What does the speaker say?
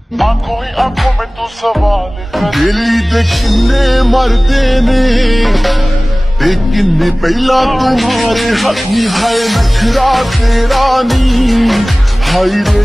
आँखों ही आँखों में तू सवाल कर ਦਿੱਲੀ ਦੇ ਕਿੰਨੇ ਮਰਦੇ ਨੇ ਤੇ ਕਿੰਨੇ ਪਹਿਲਾਂ ਤੁਹਾਰੇ ਹੱਥੀ ਹਾਏ ਨਖਰਾ ਤੇਰਾ ਨੀ ਹਾਈ ਰੇ